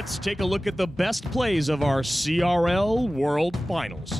let's take a look at the best plays of our CRL World Finals.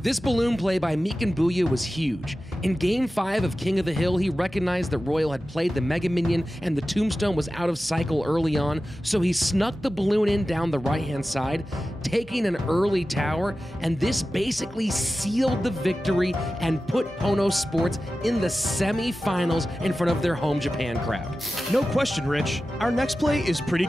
This balloon play by Booya was huge. In Game 5 of King of the Hill, he recognized that Royal had played the Mega Minion and the Tombstone was out of cycle early on, so he snuck the balloon in down the right hand side, taking an early tower, and this basically sealed the victory and put PONOS Sports in the semi-finals in front of their home Japan crowd. No question, Rich. Our next play is pretty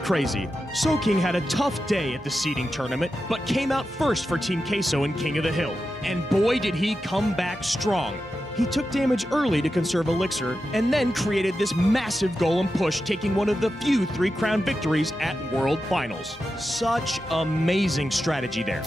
crazy. So King had a tough day at the seeding tournament, but came out first for Team Queso in King of the Hill. And boy, did he come back strong. He took damage early to conserve Elixir, and then created this massive golem push, taking one of the few three crown victories at World Finals. Such amazing strategy there.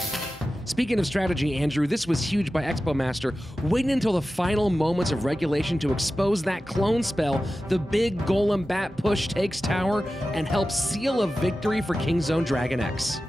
Speaking of strategy, Andrew, this was huge by Expo Master, waiting until the final moments of regulation to expose that clone spell. The big Golem Bat push takes tower and helps seal a victory for Kingzone Dragon X.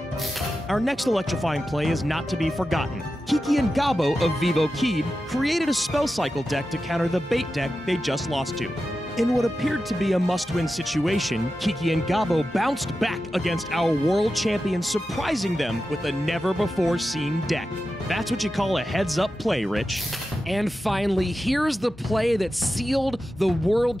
Our next electrifying play is not to be forgotten. Kiki and Gabo of Vivo Keyd created a spell cycle deck to counter the bait deck they just lost to. In what appeared to be a must win situation, Kiki and Gabo bounced back against our world champions, surprising them with a never before seen deck. That's what you call a heads up play, Rich. And finally, here's the play that sealed the world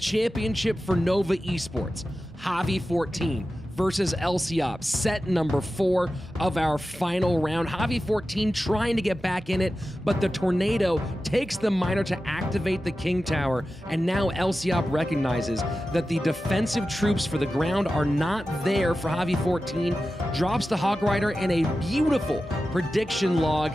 championship for Nova Esports Javi 14 versus Lciop, set number four of our final round. Javi 14 trying to get back in it, but the tornado takes the miner to activate the King Tower, and now Lciop recognizes that the defensive troops for the ground are not there for Javi 14, drops the Hog Rider, and a beautiful prediction log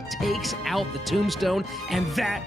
takes out the Tombstone, and that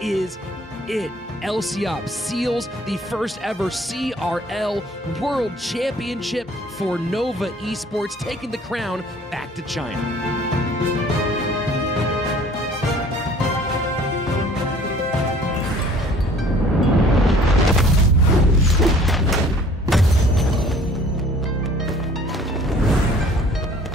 is it. Lciop seals the first ever CRL World Championship for Nova Esports, taking the crown back to China.